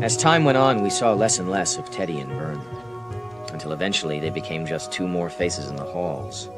As time went on, we saw less and less of Teddy and Vern. Until eventually they became just two more faces in the halls.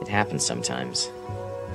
It happens sometimes.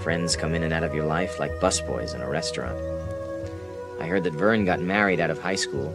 Friends come in and out of your life like busboys in a restaurant. I heard that Vern got married out of high school,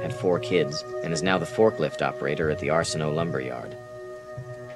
had four kids, and is now the forklift operator at the Arsenault lumber yard.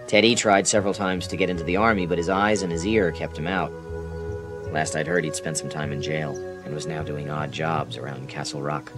Teddy tried several times to get into the army, but his eyes and his ear kept him out. Last I'd heard, he'd spent some time in jail and was now doing odd jobs around Castle Rock.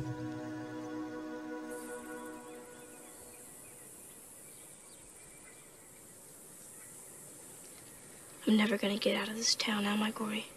I'm never gonna get out of this town, am I, Gordie?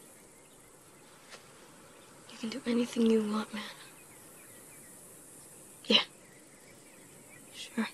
You can do anything you want, man. Yeah. Sure.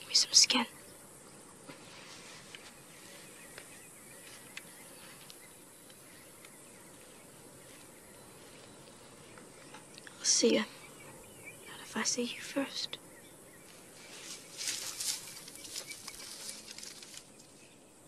Give me some skin. See you. If I see you first.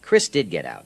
Chris did get out.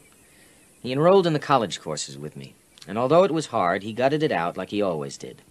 He enrolled in the college courses with me, and although it was hard, he gutted it out like he always did.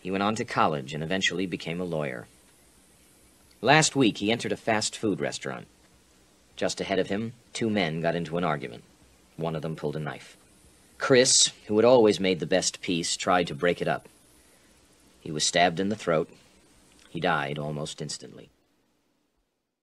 He went on to college and eventually became a lawyer. Last week, he entered a fast food restaurant. Just ahead of him, two men got into an argument. One of them pulled a knife. Chris, who had always made the best peace, tried to break it up. He was stabbed in the throat. He died almost instantly.